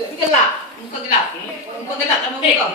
Tapi gelap. Muka gelap. Hmm. Muka gelap sama nampak muka.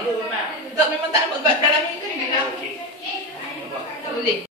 Tak memang tak nampak sebab sekarang ni kan gelap. Tak boleh.